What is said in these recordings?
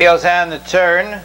Feels on the turn.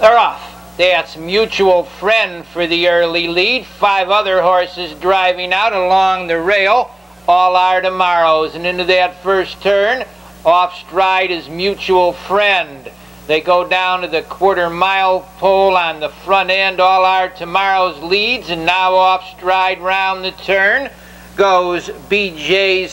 They're off. That's Mutual Friend for the early lead. Five other horses driving out along the rail. All Our Tomorrows. And into that first turn, off stride is Mutual Friend. They go down to the quarter mile pole on the front end. All Our Tomorrows leads. And now off stride round the turn goes BJ's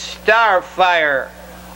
Starfire.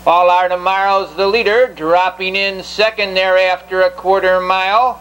All Our Tomorrows the leader, dropping in second there after a quarter mile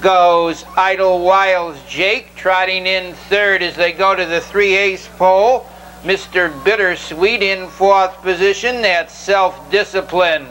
goes Idle Wiles Jake, trotting in third as they go to the three eighths pole. Mr. Bittersweet in fourth position. That's self-discipline.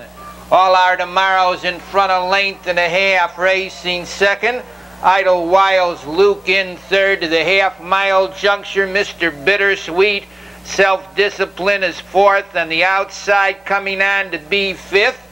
All our tomorrows in front of length and a half, racing second. Idle Wiles Luke in third to the half mile juncture. Mr. Bittersweet, self-discipline is fourth, and the outside coming on to be fifth.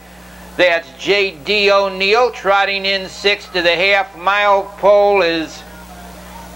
That's J.D. O'Neill trotting in sixth to the half mile pole is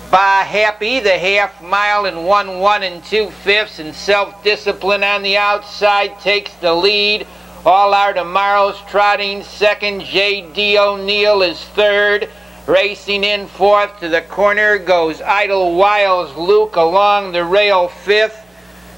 by Happy, the half mile in one one and two fifths, and self discipline on the outside takes the lead. All our tomorrow's trotting second. J.D. O'Neill is third. Racing in fourth to the corner goes Idle Wiles Luke along the rail fifth.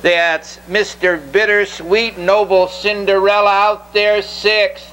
That's Mr. Bittersweet, Noble Cinderella out there sixth.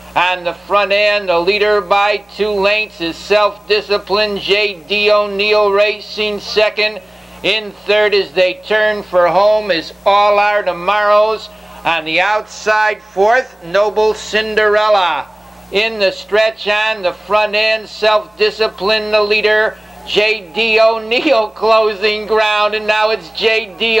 On the front end, the leader by two lengths is self-disciplined J.D. O'Neill racing second. In third as they turn for home is All Our Tomorrows. On the outside, fourth, Noble Cinderella. In the stretch on the front end, self-disciplined the leader. J.D. O'Neill closing ground, and now it's J.D.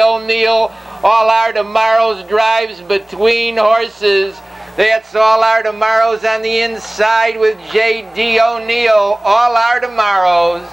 O'Neill. All Our Tomorrows drives between horses. That's all our tomorrows on the inside with J.D. O'Neill. All our tomorrows.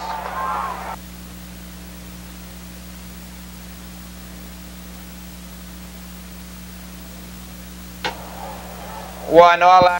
One all